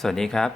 สวัสดีครับ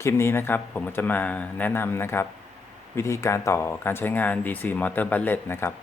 คลิปนี้นะครับผมจะมาแนะนำนะครับ วิธีการต่อการใช้งาน DC Motor Bullet นะครับ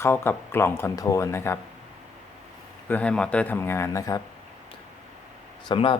เข้ากับกล่องคอนโทรลนะครับ เพื่อให้มอเตอร์ทำงานนะครับสำหรับ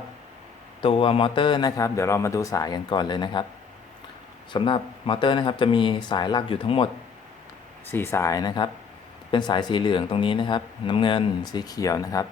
ตัวมอเตอร์นะครับ เดี๋ยวเรามาดูสายกันก่อนเลยนะครับสำหรับมอเตอร์นะครับจะมีสายหลักอยู่ทั้งหมด 4 สายนะครับ เป็นสายสีเหลืองตรงนี้นะครับ น้ำเงินสีเขียวนะครับ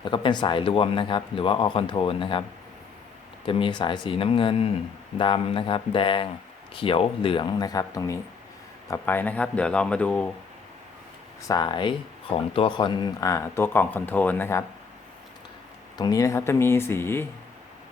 แล้วก็เป็นสายรวมนะครับ หรือว่า all control นะครับ จะมีสายสีน้ำเงินดำนะครับ แดงเขียวเหลืองนะครับ ตรงนี้ต่อไปนะครับ เดี๋ยวเรามาดูสายของตัวคอนอ่าตัวกล่องคอนโทรลนะครับ ตรงนี้นะครับจะมีสี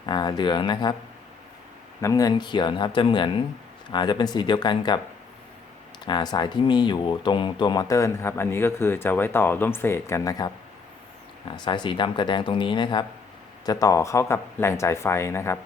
อ่าเหลืองนะครับ น้ำเงินเขียวนะครับ จะเหมือนอาจจะเป็นสีเดียวกันกับาสายที่มีอยู่ตรงตัวมอเตอร์นะครับ อันนี้ก็คือจะไว้ต่อร่วมเฟสกันนะครับาสายสีดำกับแดงตรงนี้นะครับ จะต่อเข้ากับแหล่งจ่ายไฟนะครับ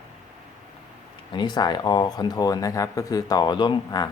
อันนี้สาย all control นะครับ ก็คือต่อร่วมอ่า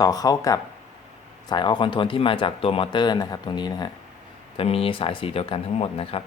ต่อเข้ากับสาย all control ที่มาจากตัวมอเตอร์นะครับ ตรงนี้นะฮะ จะมีสายสีเดียวกันทั้งหมดนะครับ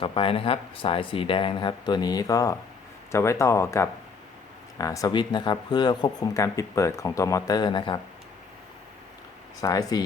ต่อไปนะครับสายสีแดงนะครับ ตัวนี้ก็จะไว้ต่อกับอ่าสวิตช์นะครับ เพื่อควบคุมการปิดเปิดของตัวมอเตอร์นะครับ สายสี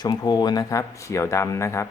ชมพูนะครับ เขียวดำนะครับ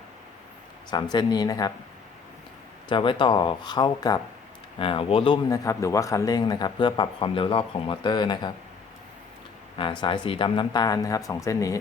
สามเส้นนี้นะครับ จะไว้ต่อเข้ากับโวลลูมนะครับหรือว่าคันเร่งนะครับ เพื่อปรับความเร็วรอบของมอเตอร์นะครับาสายสีดำน้ำตาลนะครับสองเส้นนี้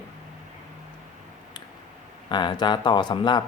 จะต่อสำหรับ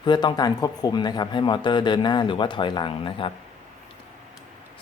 เพื่อต้องการควบคุมนะครับ ให้มอเตอร์เดินหน้าหรือว่าถอยหลังนะครับ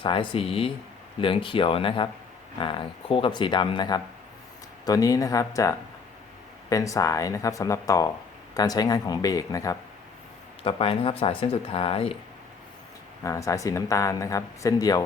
สายสีเหลืองเขียวนะครับคู่กับสีดำนะครับ ตัวนี้นะครับจะเป็นสายนะครับสำหรับต่อการใช้งานของเบรกนะครับ ต่อไปนะครับสายเส้นสุดท้ายอ่าสายสีน้ำตาลนะครับ เส้นเดียว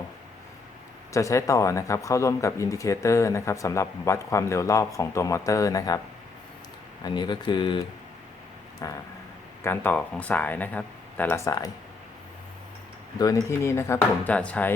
จะใช้ต่อนะครับเข้าร่วมกับอินดิเคเตอร์นะครับสำหรับวัดความเร็วรอบของตัวมอเตอร์นะครับ อันนี้ก็คืออาการต่อของสายนะครับ แต่ละสาย โดยในที่นี้นะครับผมจะใช้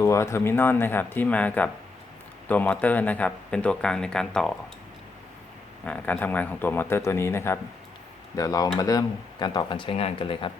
ตัวเทอร์มินอลนะครับที่มากับตัวมอเตอร์นะครับ เป็นตัวกลางในการต่ออาการทำงานของตัวมอเตอร์ตัวนี้นะครับ เดี๋ยวเรามาเริ่มการต่อการใช้งานกันเลยครับ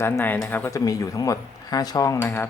ด้านในนะครับก็จะมีอยู่ทั้งหมด 5 ช่องนะครับ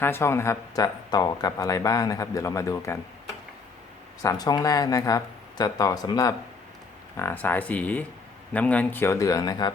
5 ช่องนะครับจะต่อกับอะไรบ้างนะครับ เดี๋ยวเรามาดูกัน 3 ช่องแรกนะครับ จะต่อสำหรับาสายสีน้ำเงินเขียวเหลืองนะครับ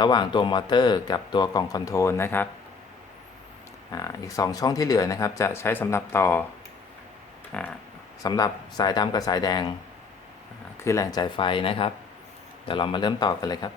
ระหว่างตัวมอเตอร์กับตัวกล่องคอนโทรลนะครับอ,อีก 2 ช่องที่เหลือนะครับ จะใช้สำหรับต่ออสำหรับสายดำกับสายแดง คือแหล่งจ่ายไฟนะครับ เดี๋ยวเรามาเริ่มต่อกันเลยครับ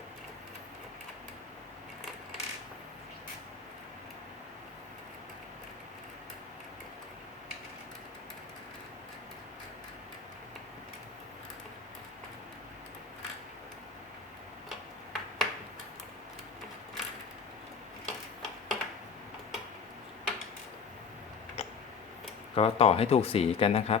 ก็ต่อให้ถูกสีกันนะครับ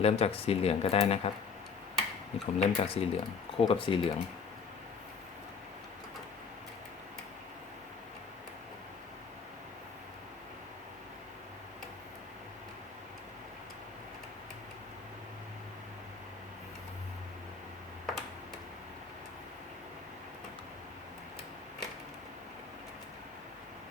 เริ่มจากสีเหลืองก็ได้นะครับ นี่ผมเริ่มจากสีเหลือง คู่กับสีเหลือง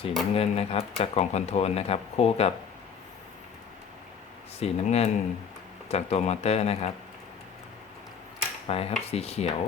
สีน้ำเงินนะครับ จากกล่องคอนโทรลนะครับ คู่กับ สีน้ำเงินจากตัวมอเตอร์นะครับ ไปครับสีเขียว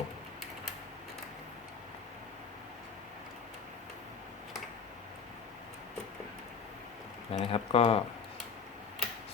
ไปนะครับก็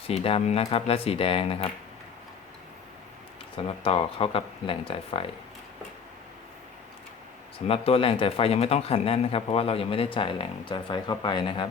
สีดำนะครับและสีแดงนะครับสำหรับต่อเข้ากับแหล่งจ่ายไฟ สำหรับตัวแหล่งจ่ายไฟยังไม่ต้องขันแน่นนะครับ เพราะว่าเรายังไม่ได้จ่ายแหล่งจ่ายไฟเข้าไปนะครับ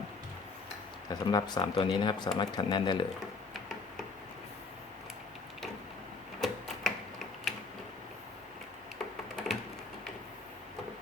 แต่สำหรับ 3 ตัวนี้นะครับ สามารถขันแน่นได้เลย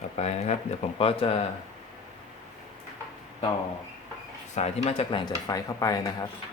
ต่อไปนะครับ เดี๋ยวผมก็จะ ต่อสายที่มาจากแหล่งจ่ายไฟเข้าไปนะครับนะครับ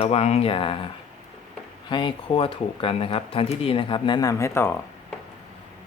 ระวังอย่าให้ขั้วถูกกันนะครับทางที่ดีนะครับ แนะนำให้ต่อ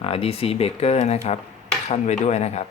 อ DC Baker นะครับ ขั้นไว้ด้วยนะครับ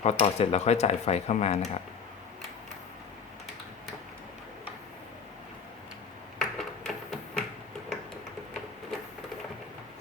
พอต่อเสร็จเราค่อยจ่ายไฟเข้ามานะครับ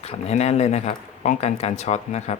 ขันให้แน่นเลยนะครับ ป้องกันการช็อตนะครับ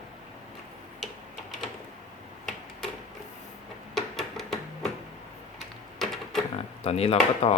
อ่าตอนนี้เราก็ต่อ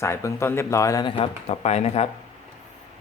สายเบื้องต้นเรียบร้อยแล้วนะครับ ต่อไปนะครับ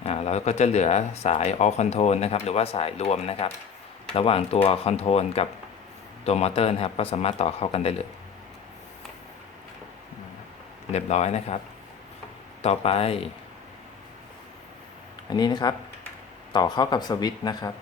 อ่าเราก็จะเหลือสาย all control นะครับ หรือว่าสายรวมนะครับ ระหว่างตัว control กับตัวมอเตอร์นะครับ ก็สามารถต่อเข้ากันได้เลย เรียบร้อยนะครับ ต่อไป อันนี้นะครับ ต่อเข้ากับสวิตช์นะครับ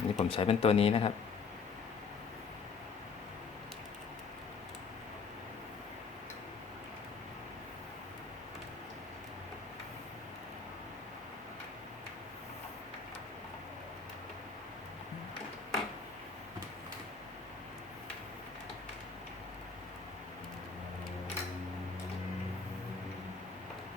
อันนี้ผมใช้เป็นตัวนี้นะครับ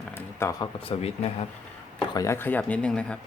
อ่านี่ต่อเข้ากับสวิตช์นะครับ ออนุญาตขยับนิดนึงนะครับ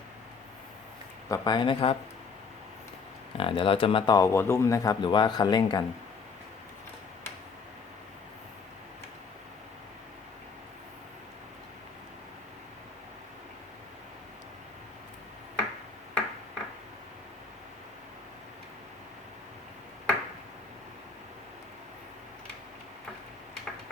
ต่อไปนะครับเดี๋ยวเราจะมาต่อวอลลุ่มนะครับ หรือว่าคันเร่งกัน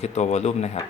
คือตัววอลลุ่มนะครับ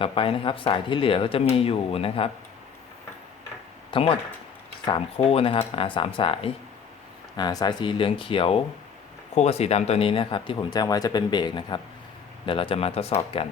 ต่อไปนะครับสายที่เหลือก็จะมีอยู่นะครับ ทั้งหมด 3 คู่นะครับอ่าสามสายอ่าสายสีเหลืองเขียวคู่กับสีดำตัวนี้นะครับ ที่ผมแจ้งไว้จะเป็นเบรกนะครับ เดี๋ยวเราจะมาทดสอบกัน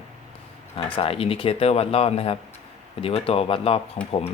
อ่าสายอินดิเคเตอร์วัดรอบนะครับพอดีว่าตัววัดรอบของผม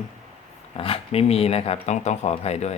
อ่าไม่มีนะครับ ต้องต้องขออภัยด้วย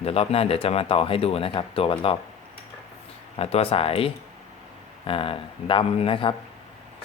เดี๋ยวรอบหน้าเดี๋ยวจะมาต่อให้ดูนะครับ ตัววัดรอบ ตัวสายดำนะครับ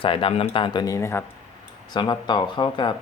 สายดำน้ำตาลตัวนี้นะครับสำหรับต่อเข้ากับ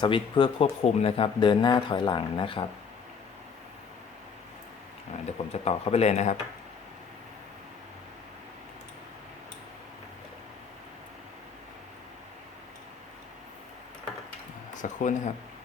สวิตช์เพื่อควบคุมนะครับ เดินหน้าถอยหลังนะครับเดี๋ยวผมจะต่อเข้าไปเลยนะครับ สักครู่นะครับ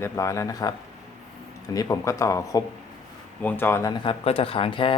เรียบร้อยแล้วนะครับ อันนี้ผมก็ต่อครบวงจรแล้วนะครับ ก็จะค้างแค่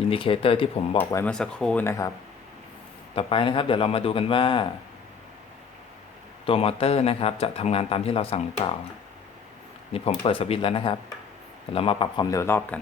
อินดิเคเตอร์ที่ผมบอกไว้เมื่อสักครู่นะครับ ต่อไปนะครับ เดี๋ยวเรามาดูกันว่า ตัวมอเตอร์นะครับ จะทำงานตามที่เราสั่งหรือเปล่า นี่ผมเปิดสวิตช์แล้วนะครับ เดี๋ยวเรามาปรับความเร็วรอบกัน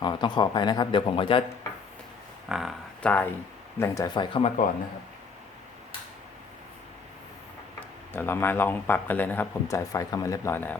อ๋อต้องขออภัยนะครับ เดี๋ยวผมขออนุญาตอ่าจ่ายแหล่งจ่ายไฟเข้ามาก่อนนะครับ เดี๋ยวเรามาลองปรับกันเลยนะครับ ผมจ่ายไฟเข้ามาเรียบร้อยแล้ว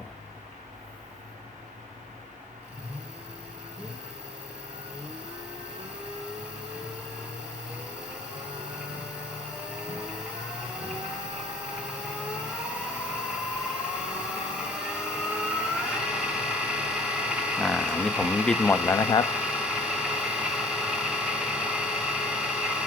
อ่าอันนี้ผมบิดหมดแล้วนะครับ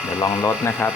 เดี๋ยวลองลดนะครับ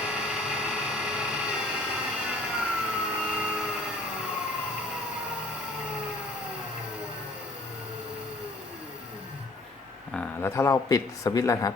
อ่า แล้วถ้าเราปิดสวิตช์แล้วครับ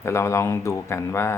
เดี๋ยวเราลองดูกันว่า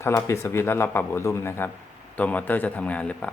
ถ้าเราปิดสวิตช์แล้วเราปรับวอลลุ่มนะครับ ตัวมอเตอร์จะทำงานหรือเปล่า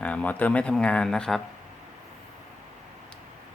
อ่ามอเตอร์ไม่ทำงานนะครับ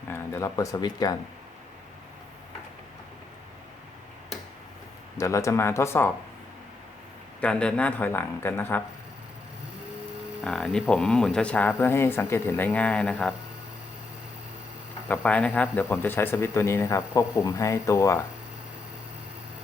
อ่าเดี๋ยวเราเปิดสวิตช์กัน เดี๋ยวเราจะมาทดสอบ การเดินหน้าถอยหลังกันนะครับอ่าอันนี้ผมหมุนช้าๆเพื่อให้สังเกตเห็นได้ง่ายนะครับ ต่อไปนะครับ เดี๋ยวผมจะใช้สวิตตัวนี้นะครับ ควบคุมให้ตัว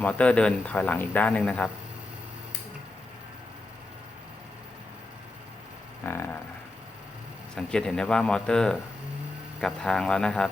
มอเตอร์เดินถอยหลังอีกด้านหนึ่งนะครับสังเกตเห็นได้ว่ามอเตอร์กลับทางแล้วนะครับ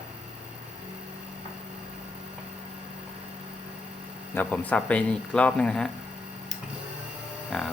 เดี๋ยวผมสับไปอีกรอบหนึงนะฮะ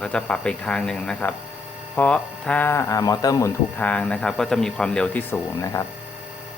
ก็จะปรับไปอีกทางหนึ่งนะครับ เพราะถ้าอ่ามอเตอร์หมุนถูกทางนะครับ ก็จะมีความเร็วที่สูงนะครับ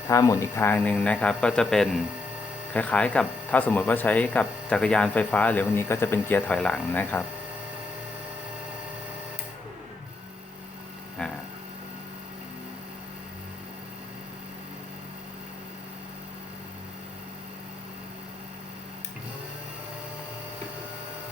ถ้าหมุนอีกทางหนึ่งนะครับ ก็จะเป็นคล้ายๆกับถ้าสมมติว่าใช้กับจักรยานไฟฟ้าหรือพวกนี้ก็จะเป็นเกียร์ถอยหลังนะครับ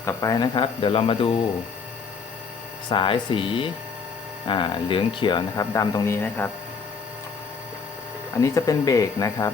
ต่อไปนะครับ เดี๋ยวเรามาดูสายสีอ่าเหลืองเขียวนะครับดำตรงนี้นะครับ อันนี้จะเป็นเบรกนะครับ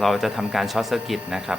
เราจะทำการช็อตเซอร์กิตนะครับ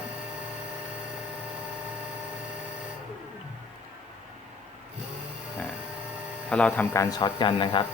ถ้าเราทำการช็อตกันนะครับ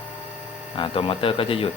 ตัวมอเตอร์ก็จะหยุด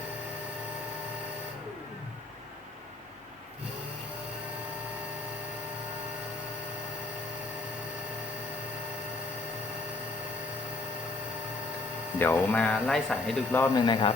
เดี๋ยวมาไล่สายให้ดูอีกรอบหนึงนะครับ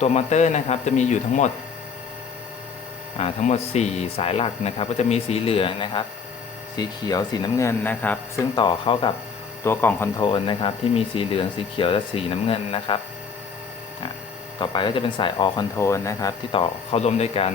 ตัวมอเตอร์นะครับจะมีอยู่ทั้งหมดทั้งหมด 4 สายหลักนะครับ ก็จะมีสีเหลืองนะครับ สีเขียวสีน้ำเงินนะครับ ซึ่งต่อเข้ากับตัวกล่องคอนโทรลนะครับ ที่มีสีเหลืองสีเขียวและสีน้ำเงินนะครับต่อไปก็จะเป็นสายออคอนโทรลนะครับ ที่ต่อเข้าร่วมด้วยกัน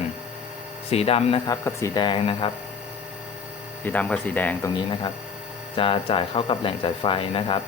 สีดำนะครับกับสีแดงนะครับ สีดำกับสีแดงตรงนี้นะครับ จะจ่ายเข้ากับแหล่งจ่ายไฟนะครับ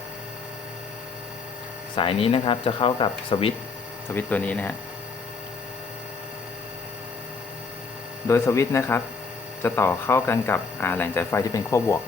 สายนี้นะครับจะเข้ากับสวิตช์ สวิตตัวนี้นะฮะ โดยสวิตนะครับ จะต่อเข้ากันกับแหล่งจ่ายไฟที่เป็นขั้วบวก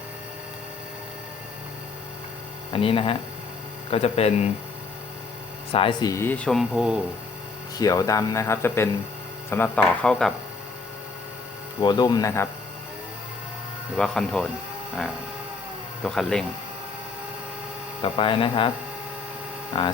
อันนี้นะฮะ ก็จะเป็นสายสีชมพูเขียวดำนะครับ จะเป็นสำหรับต่อเข้ากับวอลลุ่มนะครับ หรือว่าคอนโทรลตัวคันเร่ง ต่อไปนะครับ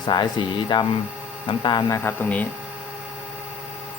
สายสีดำ น้ำตาลนะครับตรงนี้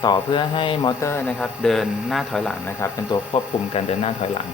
ต่อเพื่อให้มอเตอร์นะครับ เดินหน้าถอยหลังนะครับ เป็นตัวควบคุมการเดินหน้าถอยหลัง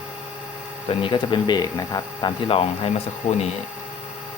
ตัวนี้ก็จะเป็นเบรกนะครับ ตามที่ลองให้เมื่อสักครู่นี้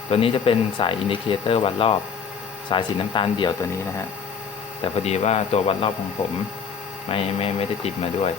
ตัวนี้จะเป็นสายอินดิเคเตอร์วัดรอบ สายสีน้ำตาลเดี่ยวตัวนี้นะฮะแต่พอดีว่าตัววัดรอบของผมไม่ไม่ไม่ได้ติดมาด้วย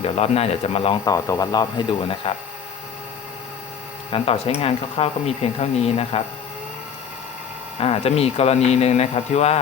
เดี๋ยวรอบหน้าเดี๋ยวจะมาลองต่อตัววัดรอบให้ดูนะครับ การต่อใช้งานคร่าวๆก็มีเพียงเท่านี้นะครับ อ่าจะมีกรณีหนึ่งนะครับที่ว่า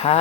ถ้า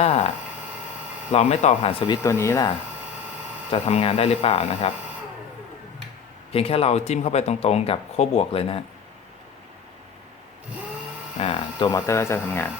เราไม่ต่อผ่านสวิตตัวนี้ล่ะ จะทำงานได้หรือเปล่านะครับ เพียงแค่เราจิ้มเข้าไปตรงๆกับขั้บวกเลยนะอ่าตัวมอเตอร์ก็จะทำงาน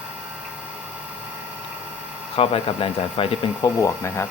เข้าไปกับแรงจ่ายไฟที่เป็นขั้บวกนะครับ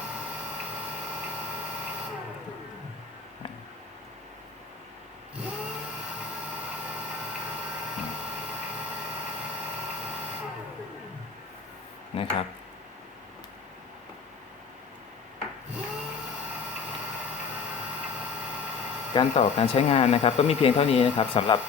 การต่อการใช้งานนะครับ ก็มีเพียงเท่านี้นะครับสำหรับ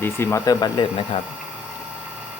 DC Motor Budget นะครับ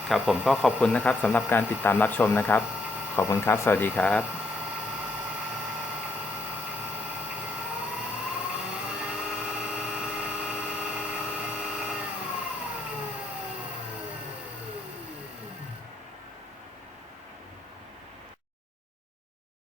ครับผมก็ขอบคุณนะครับสำหรับการติดตามรับชมนะครับ ขอบคุณครับ สวัสดีครับ